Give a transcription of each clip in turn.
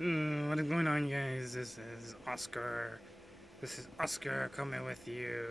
Mm, what is going on, guys? This is Oscar. This is Oscar coming with you.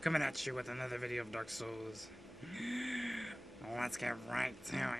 Coming at you with another video of Dark Souls. Let's get right to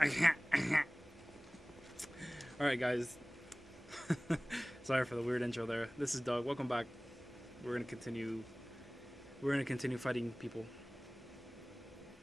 it. Alright, guys. Sorry for the weird intro there. This is Doug. Welcome back. We're gonna continue. We're gonna continue fighting people.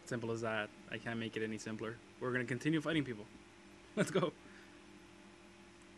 Simple as that. I can't make it any simpler. We're gonna continue fighting people. Let's go.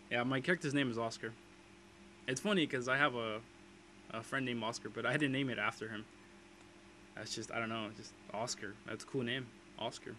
Yeah, my character's name is Oscar. It's funny because I have a, a friend named Oscar, but I didn't name it after him. That's just, I don't know, just Oscar. That's a cool name. Oscar.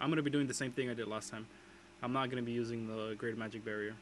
I'm going to be doing the same thing I did last time. I'm not going to be using the Great Magic Barrier.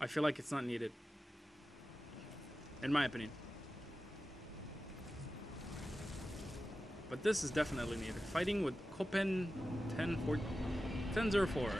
I feel like it's not needed. In my opinion. But this is definitely needed. Fighting with Copen 1004 1004.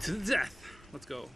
To the death! Let's go.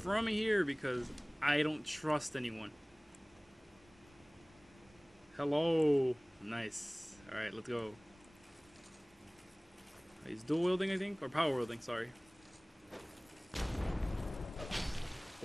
From here because I don't trust anyone. Hello. Nice. Alright, let's go. He's dual wielding, I think? Or power wielding, sorry.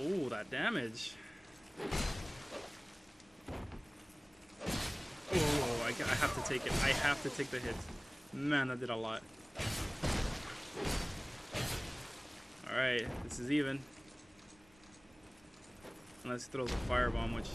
Oh, that damage. Oh, I, I have to take it. I have to take the hit. Man, that did a lot. Alright, this is even. Unless he throws a firebomb, which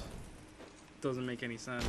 doesn't make any sense.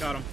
Got him.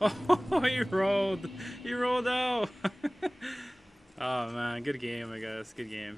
Oh, he rolled. He rolled out. oh, man. Good game, I guess. Good game.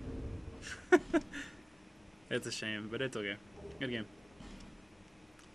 it's a shame, but it's okay. Good game.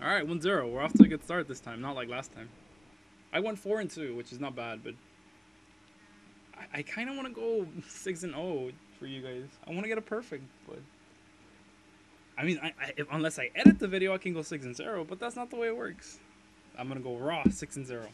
Alright, 1-0. We're off to a good start this time, not like last time. I went 4 and 2, which is not bad, but I, I kind of want to go 6 and 0 for you guys. I want to get a perfect, but I mean, I, I, if, unless I edit the video, I can go 6 and 0, but that's not the way it works. I'm going to go raw 6 and 0.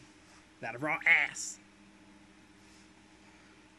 That raw ass.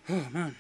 Oh man.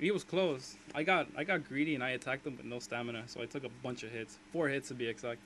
He was close. I got I got greedy and I attacked him with no stamina, so I took a bunch of hits. Four hits to be exact.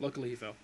Luckily, he fell.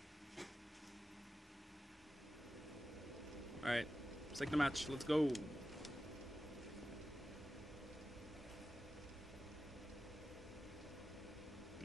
Alright, the match. Let's go.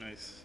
Nice.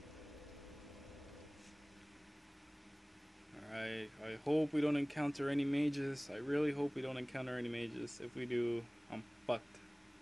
Alright, I hope we don't encounter any mages. I really hope we don't encounter any mages. If we do, I'm fucked.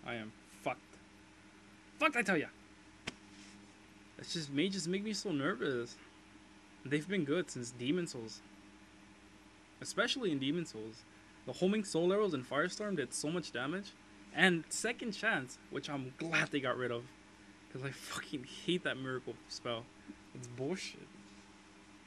I am fucked. Fucked, I tell ya! It's just, mages make me so nervous. They've been good since Demon Souls. Especially in Demon Souls. The homing soul arrows in Firestorm did so much damage. And Second Chance, which I'm glad they got rid of. Because I fucking hate that miracle spell. It's bullshit.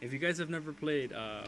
If you guys have never played uh,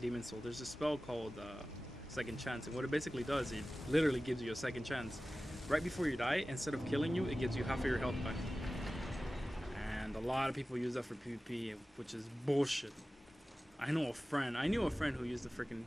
Demon Soul, there's a spell called uh, Second Chance. And what it basically does, it literally gives you a second chance. Right before you die, instead of killing you, it gives you half of your health back a lot of people use that for PvP, which is bullshit. I know a friend. I knew a friend who used the freaking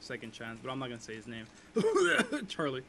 second chance, but I'm not gonna say his name. Charlie.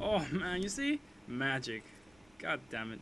Oh man, you see? Magic. God damn it.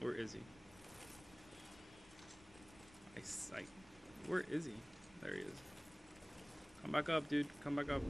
Where is he? I, I, where is he? There he is. Come back up, dude. Come back up.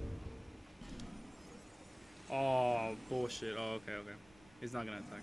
Oh, bullshit. Oh, okay, okay. He's not gonna attack.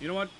You know what?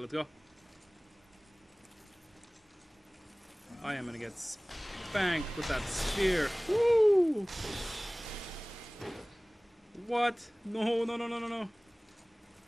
Let's go. I am gonna get spanked with that spear. Woo! What? No, no, no, no, no, no.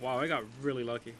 Wow, I got really lucky.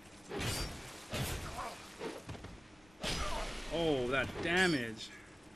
Oh, that damage.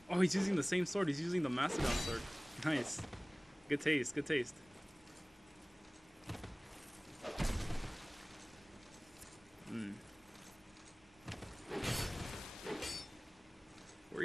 Oh, he's using the same sword. He's using the Mastodon sword. Nice. Good taste, good taste.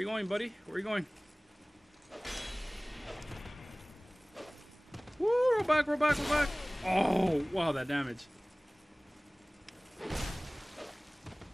you going, buddy? Where are you going? Woo! Roll back, roll back, roll back! Oh, wow, that damage.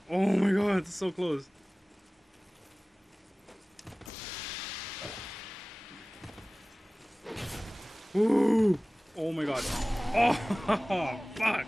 Oh my god, it's so close. Woo! Oh my god. Oh, fuck!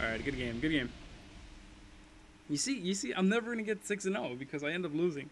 Alright, good game, good game. You see, you see, I'm never gonna get 6 and 0 because I end up losing.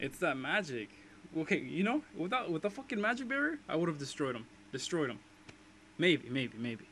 It's that magic. Okay, you know, without with the fucking magic barrier, I would have destroyed him. Destroyed him. Maybe, maybe, maybe.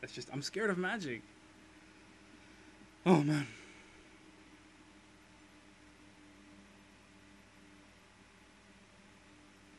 That's just I'm scared of magic. Oh man.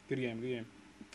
Good game, good game.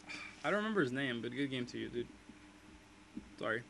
I don't remember his name, but good game to you, dude. Sorry.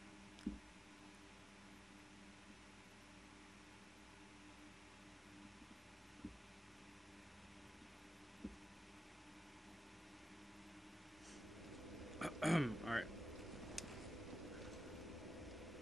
Alright.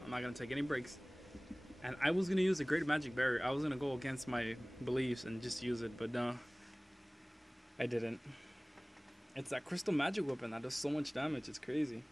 I'm not gonna take any breaks. And I was gonna use a great magic barrier. I was gonna go against my beliefs and just use it, but no. I didn't. It's that crystal magic weapon that does so much damage, it's crazy.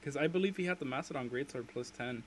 Because I believe he had the Mastodon Greatsword plus 10.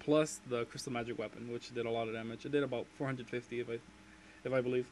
Plus the crystal magic weapon, which did a lot of damage. It did about 450 if I if I believe.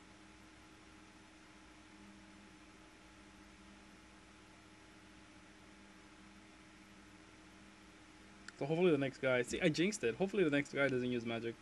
So hopefully the next guy. See, I jinxed it. Hopefully the next guy doesn't use magic.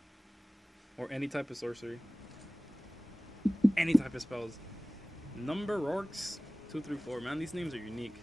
Or any type of sorcery. Any type of spells. Number orcs. Two, three, four. Man, these names are unique.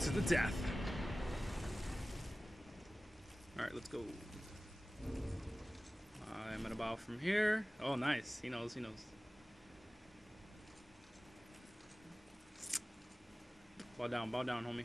To the death. Alright, let's go. I'm gonna bow from here. Oh, nice. He knows, he knows. Bow down, bow down, homie.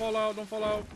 Fall out, don't fall out.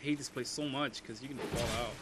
I hate this place so much because you can fall out.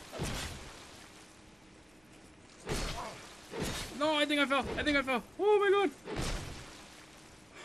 No, I think I fell. I think I fell. Oh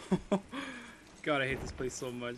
my god. god, I hate this place so much.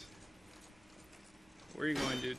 Where are you going, dude?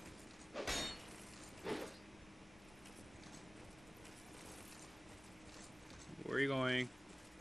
Where are you going?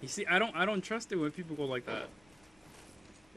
You see, I don't I don't trust it when people go like that.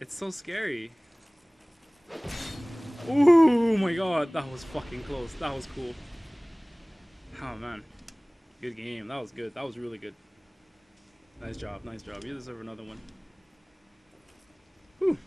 It's so scary. Oh my god, that was fucking close. That was cool. Oh man. Good game. That was good. That was really good. Nice job. Nice job. You deserve another one. Whew.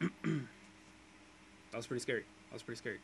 that was pretty scary. That was pretty scary.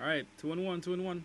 Alright, two and one, two and one.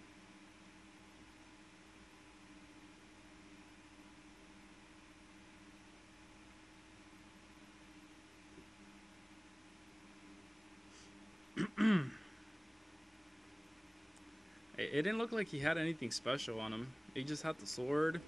It didn't look like he had anything special on him. He just had the sword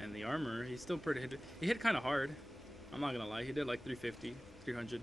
and the armor. He's still pretty hit. He hit kind of hard. I'm not gonna lie. He did like 350, 300.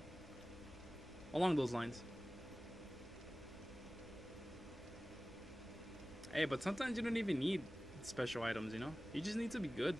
Along those lines. Hey, but sometimes you don't even need special items, you know? You just need to be good.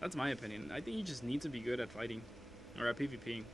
That's my opinion. I think you just need to be good at fighting. Or at PvPing.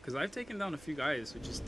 Because I've taken down a few guys who just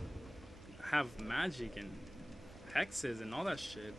have magic and hexes and all that shit.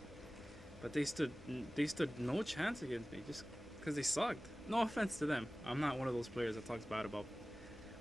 But they stood they stood no chance against me just because they sucked. No offense to them. I'm not one of those players that talks bad about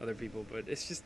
other people, but it's just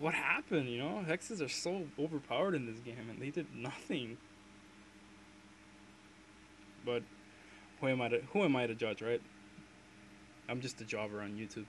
what happened, you know? Hexes are so overpowered in this game and they did nothing. But who am I to who am I to judge, right? I'm just a jobber on YouTube.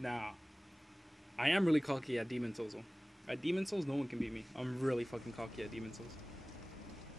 Now, I am really cocky at Demon Souls. At Demon Souls, no one can beat me. I'm really fucking cocky at Demon Souls.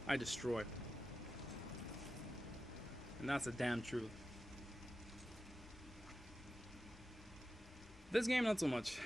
I destroy. And that's a damn truth. This game, not so much.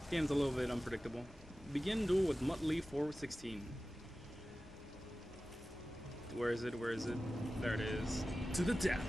This game's a little bit unpredictable. Begin duel with Muttley 416. Where is it? Where is it? There it is. To the death.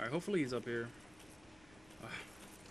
Alright, hopefully he's up here. Uh,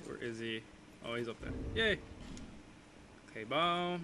where is he? Oh, he's up there. Yay! Okay, bow.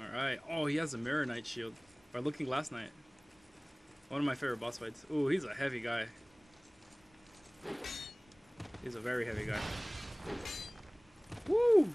Alright. Oh, he has a Mirror Knight shield. By looking last night. One of my favorite boss fights. Ooh, he's a heavy guy. He's a very heavy guy. Woo!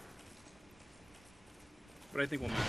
but I think we'll match.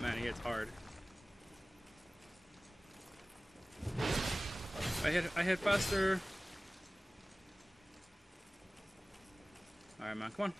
Man, he hits hard. I hit I hit faster. Alright man, come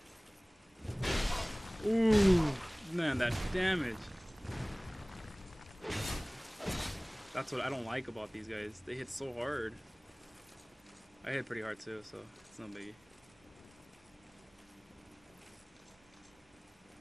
on. Ooh man, that damage. That's what I don't like about these guys. They hit so hard. I hit pretty hard too, so it's no biggie.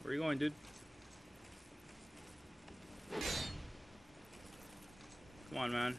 Where you going, dude? Come on, man.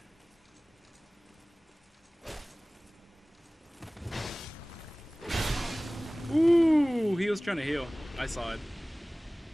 Ooh, he was trying to heal. I saw it.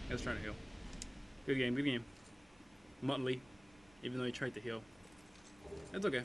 He was trying to heal. Good game, good game. Muttley, even though he tried to heal. It's okay.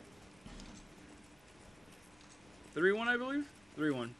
3-1, I believe? 3-1.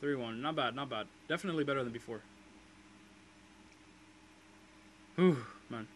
Three one, not bad, not bad. Definitely better than before. Whew, man.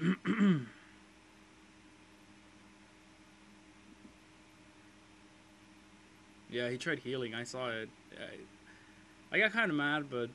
yeah, he tried healing. I saw it. I, I got kind of mad, but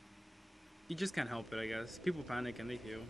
you just can't help it, I guess. People panic and they heal.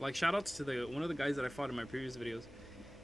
Like, shoutouts to the one of the guys that I fought in my previous videos.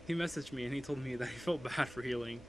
He messaged me and he told me that he felt bad for healing.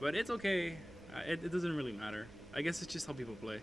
But it's okay. It, it doesn't really matter. I guess it's just how people play.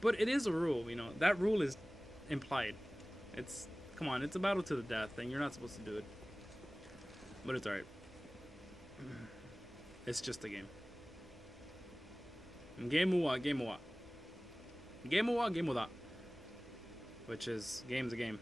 But it is a rule, you know. That rule is implied. It's come on, it's a battle to the death, and you're not supposed to do it. But it's alright. It's just a game. Game wa, game wa. Game wa, game wa. Which is game's a game.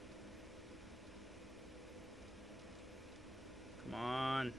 Come on.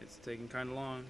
It's taking kind of long.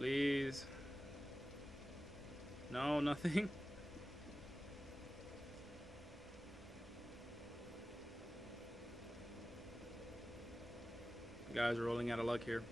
Please. No, nothing. guys are rolling out of luck here.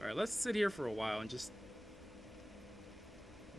Alright, let's sit here for a while and just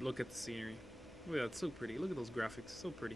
look at the scenery. Oh yeah, it's so pretty. Look at those graphics. So pretty.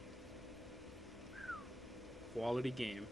Quality game.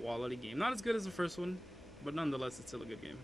Quality game. Not as good as the first one, but nonetheless, it's still a good game.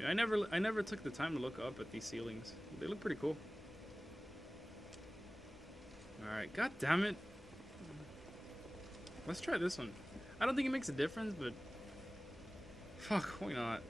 Yeah, I never, I never took the time to look up at these ceilings. They look pretty cool. Alright, god damn it. Let's try this one. I don't think it makes a difference, but... Fuck, why not?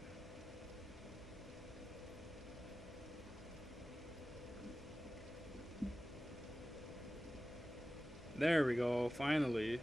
There we go, finally.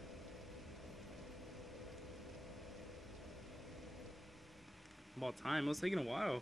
About time, it was taking a while.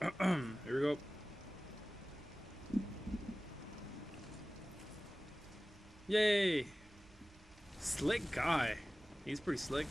Here we go. Yay! Slick guy. He's pretty slick.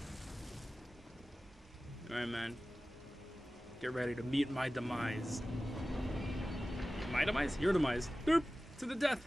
Alright, man. Get ready to meet my demise. My demise? Your demise. Derp! To the death!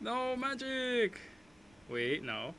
No magic! Wait, no.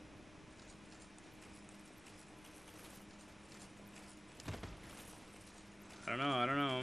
I don't know, I don't know.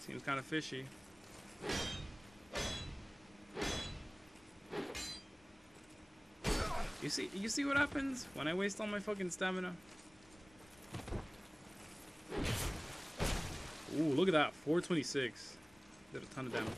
Seems kind of fishy. You see, you see what happens when I waste all my fucking stamina? Ooh, look at that, 426. Did a ton of damage.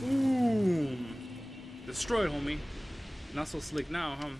Boom! Destroyed, homie. Not so slick now, huh?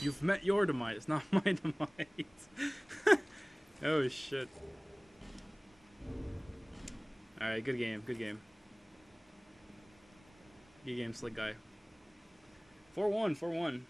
You've met your demise, not my demise. oh shit. Alright, good game, good game. Good game, slick guy. 4-1, 4-1.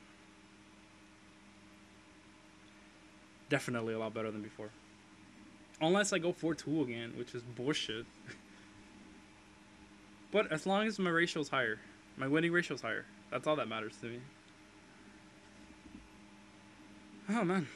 Definitely a lot better than before. Unless I go 4-2 again, which is bullshit. but as long as my ratio is higher, my winning ratio is higher, that's all that matters to me. Oh man.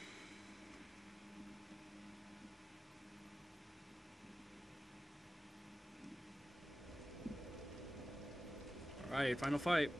Alright, final fight.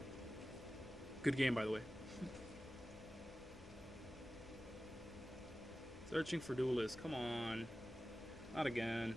Good game, by the way. Searching for duelists. Come on. Not again.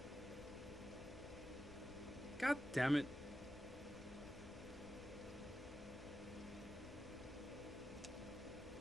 God damn it.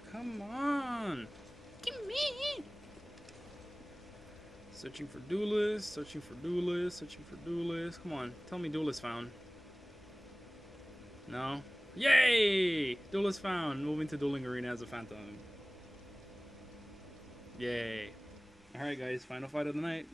Come on. Give me. Searching for duelists. Searching for duelists. Searching for duelists. Come on. Tell me duelist found. No? Yay! Duelist found. Moving to Dueling Arena as a phantom. Yay. Alright guys, final fight of the night.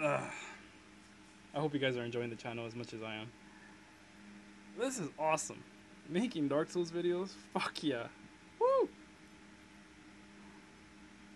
Ugh. I hope you guys are enjoying the channel as much as I am. This is awesome. Making Dark Souls videos? Fuck yeah. Woo!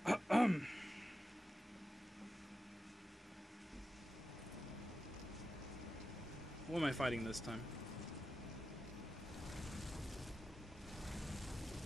what am I fighting this time?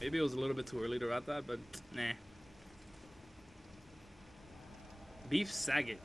Maybe it was a little bit too early to write that, but nah. Beef Saget.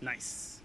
Nice.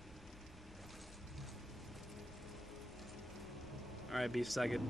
Alright, Beef Saget.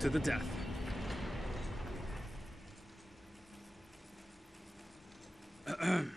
To the death. come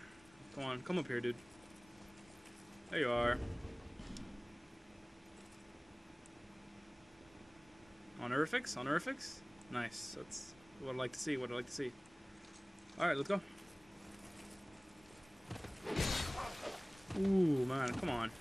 on, come up here, dude. There you are. Honorifics? Honorifics? Nice. That's what I'd like to see. What I'd like to see. Alright, let's go. Ooh, man, come on.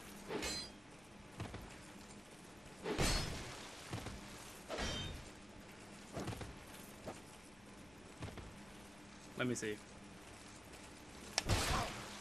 Let me see.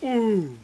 Ooh!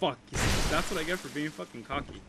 Fuck, that's what I get for being fucking cocky.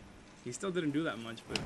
He still didn't do that much, but...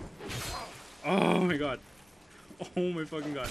Oh my god. Oh my fucking god.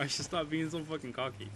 I should stop being so fucking cocky.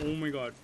Oh my god.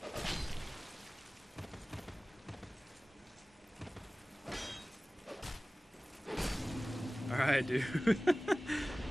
Alright, dude.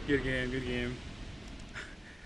good game, good game.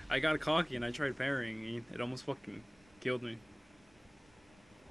I got cocky and I tried parrying. It almost fucking killed me.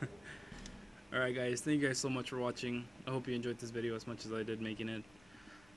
Alright guys, thank you guys so much for watching. I hope you enjoyed this video as much as I did making it.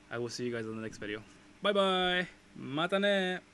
I will see you guys in the next video. バイバイ。またね。